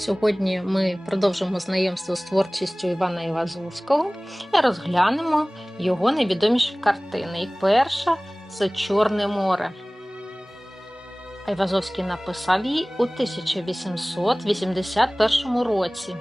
Сьогодні ми продовжимо знайомство з творчістю Івана Івазовського і розглянемо його найвідоміші картини. І перша це Чорне море. Айвазовський написав її у 1881 році.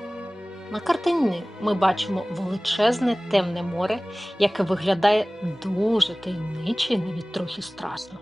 На картині ми бачимо величезне темне море, яке виглядає дуже таємниче і навіть трохи страшно.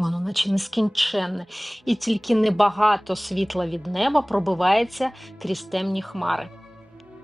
Воно наче нескінченне, і тільки небагато світла від неба пробивається крізь темні хмари.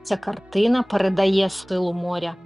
Ця картина передає силу моря,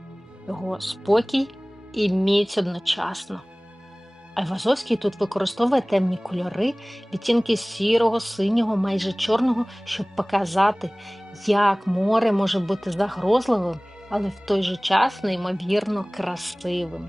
його спокій і міць одночасно. Айвазовський тут використовує темні кольори, відтінки сірого, синього, майже чорного, щоб показати, як море може бути загрозливим, але в той же час неймовірно красивим.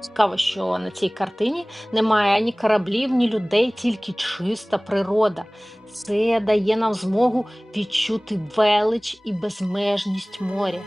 Цікаво, що на цій картині немає ані кораблів, ні людей, тільки чиста природа. Це дає нам змогу відчути велич і безмежність моря.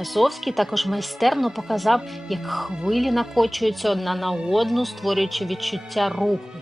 Азовський також майстерно показав, як хвилі накочуються одна на одну, створюючи відчуття руху.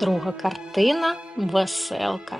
Друга картина Веселка.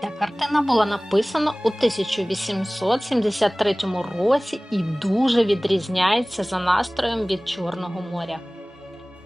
Ця картина була написана у 1873 році і дуже відрізняється за настроєм від Чорного моря.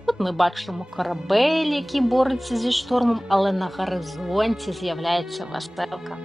Тут ми бачимо корабель, який бореться зі штормом, але на горизонті з'являється веселка.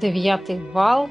Дев'ятий вал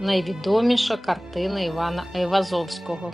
найвідоміша картина Івана Айвазовського.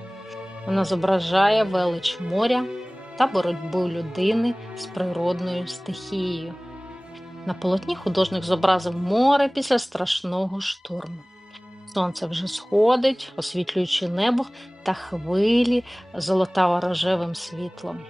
Вона зображає велич моря та боротьбу людини з природною стихією. На полотні художник зобразив море після страшного шторму. Сонце вже сходить, освітлюючи небо та хвилі золотаво-рожевим світлом.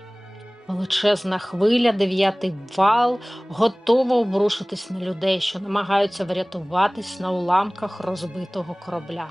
Величезна хвиля, дев'ятий вал, готова обрушитись на людей, що намагаються врятуватись на уламках розбитого корабля.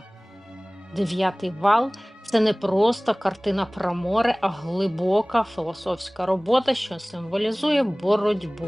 Дев'ятий вал це не просто картина про море, а глибока філософська робота, що символізує боротьбу.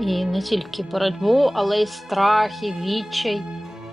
І не тільки боротьбу, але й страх, і відчай,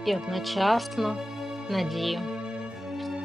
і одночасно надію.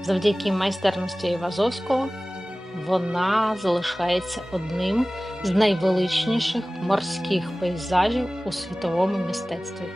Завдяки майстерності Івазовського вона залишається одним з найвеличніших морських пейзажів у світовому мистецтві.